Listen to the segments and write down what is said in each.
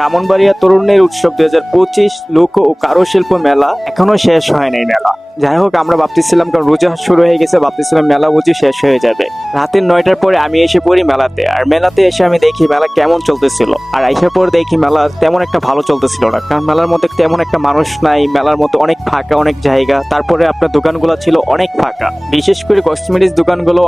ব্রাহ্মণবাড়িয়া তরুণের উৎসব দুই হাজার পঁচিশ লোক ও কারুশিল্প মেলা এখনও শেষ হয় নাই মেলা। যাই হোক, আমরা ভাবতেছিলাম, কারণ রোজা শুরু হয়ে গেছে, ভাবতেছিলাম মেলা বুঝি শেষ হয়ে যাবে। রাতের নয়টার পরে আমি এসে পড়ি মেলাতে, আর মেলাতে এসে আমি দেখি মেলা কেমন চলতেছিল। আর আসার পর দেখি মেলা তেমন একটা ভালো চলতেছিল না, কারণ মেলার মধ্যে তেমন একটা মানুষ নাই, মেলার মধ্যে অনেক ফাঁকা, অনেক জায়গা। তারপরে আপনার দোকানগুলো ছিল অনেক ফাঁকা। বিশেষ করে কসমেটিক্স দোকানগুলো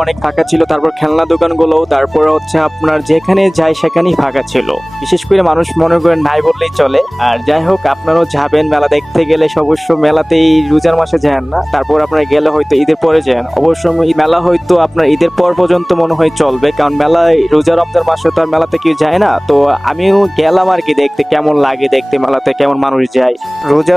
অনেক ফাঁকা ছিল, তারপর খেলনা দোকানগুলো তারপরে হচ্ছে আপনার যেখানে যায় সেখানেই ফাঁকা ছিল। বিশেষ করে মানুষ মনে করেন নাই বললেই চলে। আর যাই হোক, আপনারাও যাবেন, মেলা দেখতে গেলে অবশ্য মেলাতেই রোজার মাসে যান না, তারপর আপনারা গেলে হয়তো ঈদের পরে যান। অবশ্য মেলা হয়তো আপনার ঈদের পর পর্যন্ত মনে হয় চলবে, কারণ মেলায় রোজা রমজান মাসে তো আর মেলাতে কেউ যায় না। তো আমিও গেলাম আর কি দেখতে, কেমন লাগে দেখতে মেলাতে, কেমন মানুষ যায়। রোজা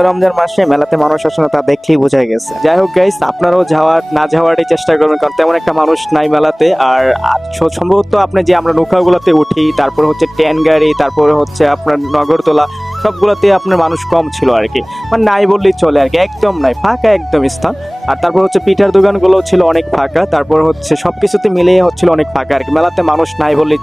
রমজান মাসে মেলাতে মানুষ আসে না, তা দেখলেই বোঝা গেছে। যাই হোক গাইস আপনারাও যাওয়ার, না যাওয়ারই চেষ্টা করবেন, কারণ তেমন একটা মানুষ নাই মেলাতে। আর আর সম্ভবত আপনি যে আমরা নৌকাগুলোতে উঠি, তারপর হচ্ছে ট্রেন গাড়ি, তারপরে হচ্ছে আপনার নগরতলা সবগুলোতে আপনার মানুষ কম ছিল আর কি। মানে নাই বললেই চলে আর কি, একদম নাই, ফাঁকা একদম স্থান। আর তারপর হচ্ছে পিঠার দোকানগুলো ছিল অনেক ফাঁকা, তারপর হচ্ছে সবকিছুতে মিলিয়ে হচ্ছিল অনেক ফাঁকা আর কি, মেলাতে মানুষ নাই বললেই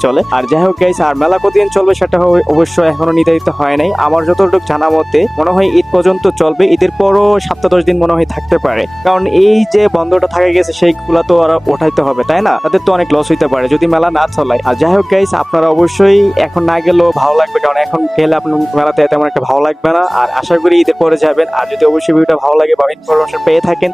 চলে। আর যাই হোক গাইস আর মেলা কতদিন চলবে সেটা অবশ্য এখনও নির্ধারিত হয় নাই। আমার যতটুকু জানা মতে মনে হয় ঈদ পর্যন্ত চলবে, ঈদের পরও সপ্তাহ দশ দিন মনে হয় থাকতে পারে। কারণ এই যে বন্ধটা থাকে গেছে, সেইগুলা তো আর ওঠাইতে হবে, তাই না? তাদের তো অনেক লস হইতে পারে, যদি মেলা না চলায়। আর যাই হোক গাইস আপনারা অবশ্যই এখন না গেলেও ভালো লাগবে, কারণ এখন গেলে আপনার মেলাতে তেমন একটা ভালো লাগবে না। আর আশা করি ঈদের পরে যাবেন। আর যদি অবশ্যই ভিডিওটা ভালো লাগে বা ইনফরমেশন পেয়ে থাকেন,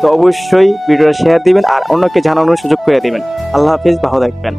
তো অবশ্যই ভিডিওটা শেয়ার দিবেন আর অন্যকে জানানোর সুযোগ করে দিবেন। আল্লাহ হাফিজ, ভালো থাকবেন।